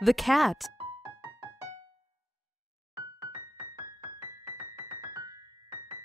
The cat.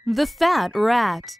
The fat rat.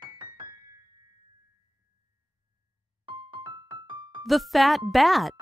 The fat bat.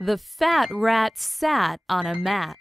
The fat rat sat on a mat.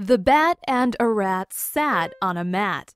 The bat and a rat sat on a mat.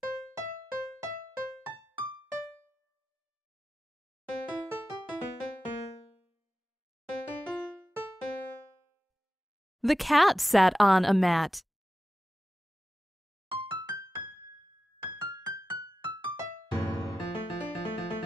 The cat sat on a mat.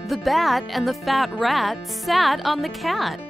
The bat and the fat rat sat on the cat.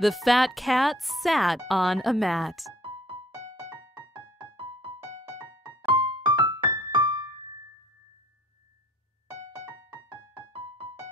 The fat cat sat on a mat.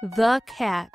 The cat.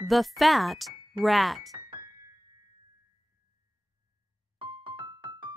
The fat rat.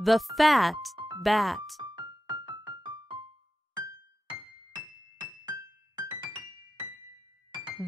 The fat bat.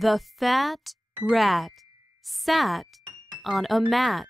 The fat rat sat on a mat.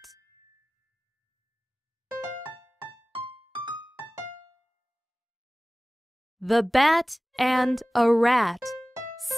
The bat and a rat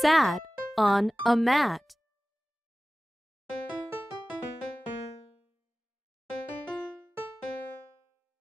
sat on a mat.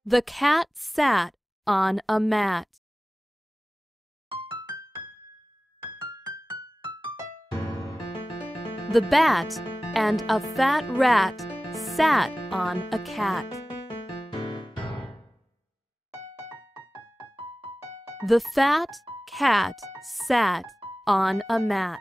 The cat sat on a mat. The bat and a fat rat sat on a cat. The fat cat sat on a mat.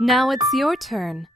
Now it's your turn.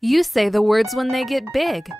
You say the words when they get big.